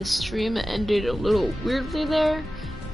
the stream ended a little weirdly there.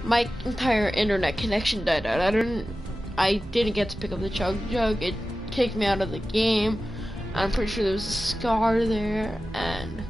My entire internet connection died out. I didn't I didn't get to pick up the chug jug. It kicked me out of the game. I'm pretty sure there was a scar there and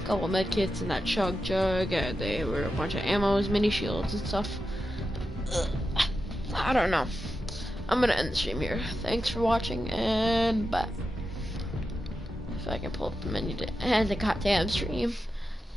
a couple med kits in that chug jug and they were a bunch of ammos, mini shields and stuff. Ugh. I don't know. I'm gonna end the stream here. Thanks for watching and bye. If I can pull up the menu to end the goddamn stream.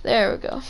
There we go.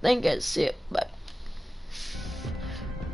Thank you guys. See it. Bye.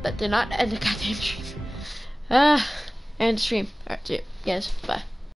That did not end the goddamn stream. Ah, end stream. Alright, see you guys. Bye.